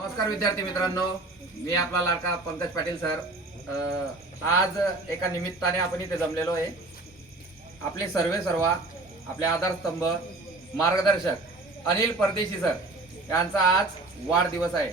नमस्कार विद्यार्थी मित्रांनो. मी आपला लाडका पंकज पाटील सर. आज एका निमित्ताने आपण इथे जमलेलो आहे. आपले सर्वे सर्वा आपले आधारस्तंभ मार्गदर्शक अनिल परदेशी सर यांचा आज वाढदिवस आहे.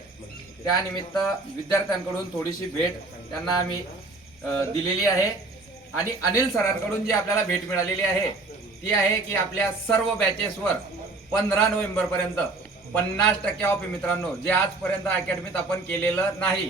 त्यानिमित्त विद्यार्थ्यांकडून थोडीशी भेट त्यांना आम्ही दिलेली आहे. आणि अनिल सरांकडून जी आपल्याला भेट मिळालेली आहे ती आहे की आपल्या सर्व बॅचेसवर पंधरा नोव्हेंबरपर्यंत पन्नास टक्के ऑफ आहे मित्रांनो. जे आजपर्यंत अकॅडमीत आपण केलेलं नाही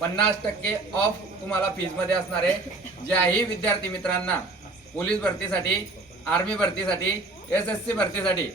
पन्नास टक्के ऑफ तुम्हाला फीजमध्ये असणार आहे. ज्याही विद्यार्थी मित्रांना पोलीस भरतीसाठी आर्मी भरतीसाठी एस एस सी भरतीसाठी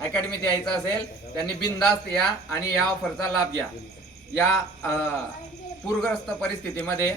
अकॅडमीत यायचं असेल त्यांनी बिनधास्त या आणि या ऑफरचा लाभ घ्या. या पूरग्रस्त परिस्थितीमध्ये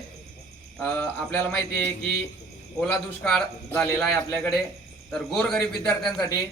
आपल्याला माहिती आहे की ओला दुष्काळ झालेला आहे आपल्याकडे. तर गोरगरीब विद्यार्थ्यांसाठी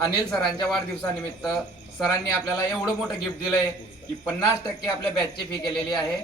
अनिल सरांच्या वाढदिवसानिमित्त सरांनी आपल्याला एवढं मोठं गिफ्ट दिलंय की पन्नास टक्के आपल्या बॅचची फी केलेली आहे.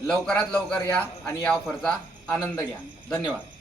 लवकरात लवकर या आणि या ऑफरचा आनंद घ्या. धन्यवाद.